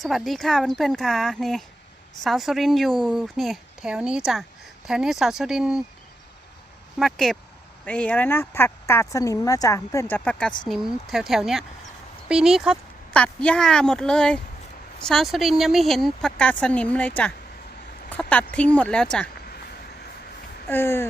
สวัสดีค่ะเพื่อนๆค่ะนี่สาวสุรินอยู่นี่แถวนี้จ้ะแถวนี้สาวสุรินมาเก็บไอ้อะไรนะผักกาดสนิมมาจ้ะเพื่อนจะผักกาดสนิมแถวแถวๆเนี้ยปีนี้เขาตัดหญ้าหมดเลยสาวสุรินยังไม่เห็นผักกาดสนิมเลยจ้ะเขาตัดทิ้งหมดแล้วจ้ะเออ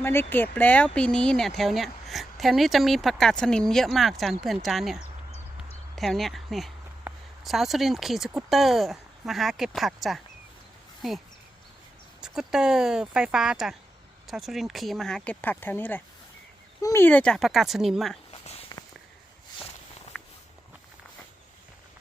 ไม่ได้เก็บแล้วปีนี้เนี่ยแถวเนี้ยแถวนี้จะมีผักกาดสนิมเยอะมากจ้ะเพื่อนจ้าเนี่ยแถวเนี้ยเนี่ย สาวสุรินขี่สกูตเตอร์ มาหาเก็บผักจ้ะ นี่สกูตเตอร์ไฟฟ้าจ้ะ สาวสุรินขี่มาหาเก็บผักแถวนี้เลยไม่มีเลยจ้ะประกาศสนิมอะ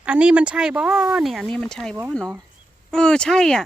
อันนี้มันใช่บ่เนี่ยอันนี้มันใช่บ่เนาะ เออใช่อะ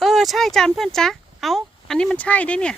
เออใช่จานเพื่อนจ้ะ เอาอันนี้มันใช่ได้เนี่ย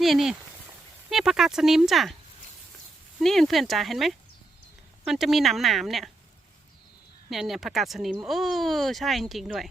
นี่นี่นี่ประกาศสนิมจ้ะ นี่เพื่อนจ้ะเห็นไหม มันจะมีหนามหนามๆเนี่ย เนี่ยเนี่ยผักกาดสนิมเออใช่จริงๆด้วย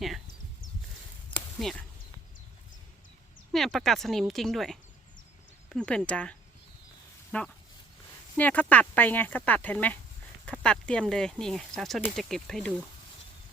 เนี่ย เนี่ย เนี่ยผักกาดสนิมจริงด้วย เพื่อนๆจ้าเนาะ เนี่ยเขาตัดไปไงเขาตัดเห็นไหมเขาตัดเตรียมเลยนี่ไงสาวโซดีจะเก็บให้ดู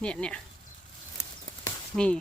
เนี่ยเนี่ยนี่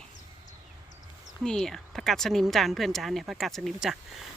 นี่อะผักกาดสนิมจานเพื่อนจ้าเนี่ยผักกาดสนิมจ้ะ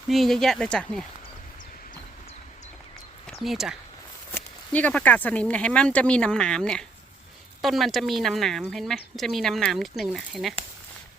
นี่เยอะแยะเลยจ้ะเนี่ย นี่จ้ะ นี่ก็ผักกาดสนิมเนี่ยเห็นไหมมันจะมีนามหนามเนี่ย ต้นมันจะมีนามหนามเห็นไหมจะมีนามหนามนิดนึงนะเห็นไหม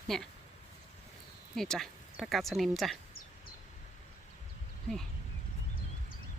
เนี่ยนี่จ้ะผักกาดสนิมจ้ะนี่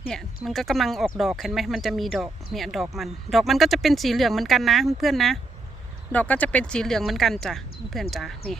เนี่ยมันก็กำลังออกดอกเห็นไหมมันจะมีดอกเนี่ยดอกมัน ดอกมันก็จะเป็นสีเหลืองเหมือนกันนะเพื่อนๆนะ ดอกก็จะเป็นสีเหลืองเหมือนกันจ้ะเพื่อนๆจ้ะนี่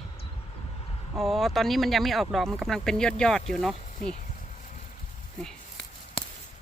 อ๋อตอนนี้มันยังไม่ออกดอกมันกำลังเป็นยอดยอดอยู่เนาะนี่นี่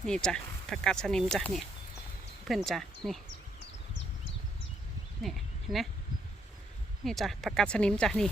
นี่จ้ะผักกาดสนิมจ้ะเนี่ย เพื่อนจ้ะนี่นี่เห็นไหมนี่จ้ะผักกาดสนิมจ้ะนี่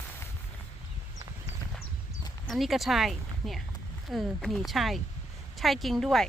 อันนี้ก็ใช่เนี่ยเออนี่ใช่ ใช่จริงด้วย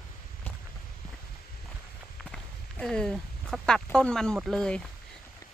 เออเขาตัดต้นมันหมดเลย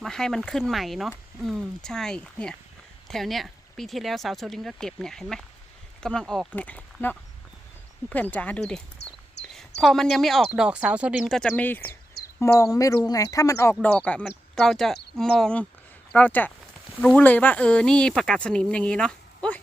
มาให้มันขึ้นใหม่เนาะอืมใช่เนี่ย แถวเนี้ยปีที่แล้วสาวโซลินก็เก็บเนี่ยเห็นไหมกำลังออกเนี่ยเนาะเพื่อนจ้าดูดิพอมันยังไม่ออกดอกสาวโซดินก็จะไม่ มองไม่รู้ไง ถ้ามันออกดอกอะ่ะมันเราจะมองเราจะรู้เลยว่า เออนี่ประกาศสนิมอย่างนี้เนาะโอ้ย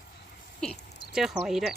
นี่เจอหอยด้วย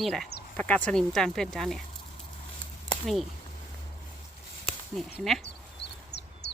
นี่แหละประกาศสนิมจานเพื่อนจานเนี่ย นี่ นี่เห็นไหม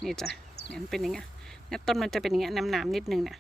นี่จ้ะเนี่ยมันเป็นอย่างเงี้ยเนี่ยต้นมันจะเป็นอย่างเงี้ยหนามๆนิดนึงเนี่ย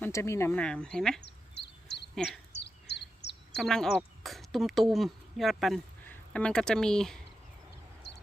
มันจะมีหนามๆเห็นไหมเนี่ยกำลังออกตุมๆยอดปัน แล้วมันก็จะมี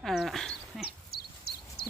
เอ่อ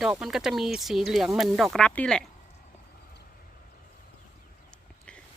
ดอกมันก็จะมีสีเหลืองเหมือนดอกรับนี่แหละ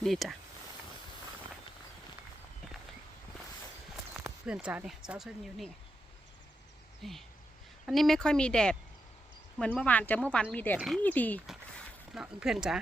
นี่จ้ะ เพื่อนจ๋าเนี่ยสาวเชิญอยู่นี่นี่อันนี้ไม่ค่อยมีแดด เหมือนเมื่อวานจะเมื่อวานมีแดดดีดีเนาะเพื่อนจ๋า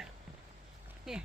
นี่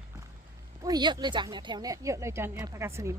โอ้ยเยอะเลยจ้ะเนี่ยแถวเนี้ยเยอะเลยจ้ะเนี่ยผักกาสนิม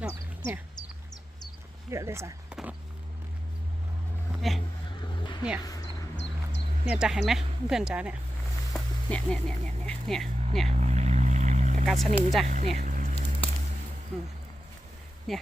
เนาะเนี่ยเยอะเลยจ้ะเนี่ยเนี่ย เนี่ยจะเห็นไหมเพื่อนจ้าเนี่ยเนี่ยเนี่ยเนี่ยเนี่ยเนี่ยเนี่ยเนี่ยประกาศสนิมจ้ะเนี่ยเนี่ย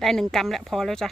ได้หนึ่งกรัมแล้วพอแล้วจ้ะ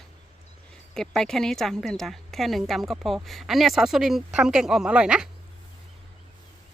เก็บไปแค่นี้จ้ะเพื่อนจ้ะแค่หนึ่งกรัมก็พอ อันเนี้ยสาวสุรินทำแกงอ่อมอร่อยนะ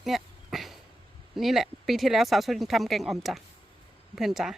เนี่ยนี่แหละ ปีที่แล้วสาวสุรินทำแกงอ่อมจ้ะเพื่อนจ้ะ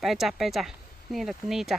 ไปจ้ะไปจ้ะนี่แหละนี่จ้ะ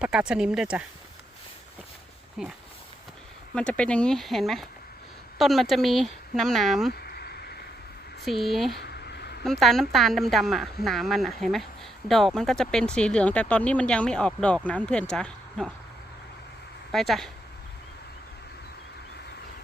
ประกาศสนิมเด้อจ้ะ มันจะเป็นอย่างนี้เห็นไหมต้นมันจะมีน้ำหนามสีน้ำตาลน้ำตาลดำๆอะหนามมันอะเห็นไหมดอกมันก็จะเป็นสีเหลือง แต่ตอนนี้มันยังไม่ออกดอกนะเพื่อนจ้ะเนาะไปจ้ะ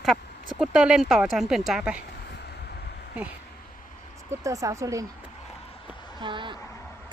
ขับสกูตเตอร์เล่นต่อจ้ะเพื่อนจ้าไปนี่สกูตเตอร์สาวสุรินหา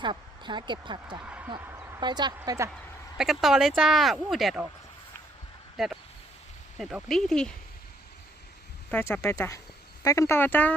ขับหาเก็บผักจ้ะเนาะไปจ้ะไปจ้ะไปกันต่อเลยจ้าอู้แดดออกแดด เด็ดออกดีดีไปจ้ะไปจ้ะไปกันต่อจ้า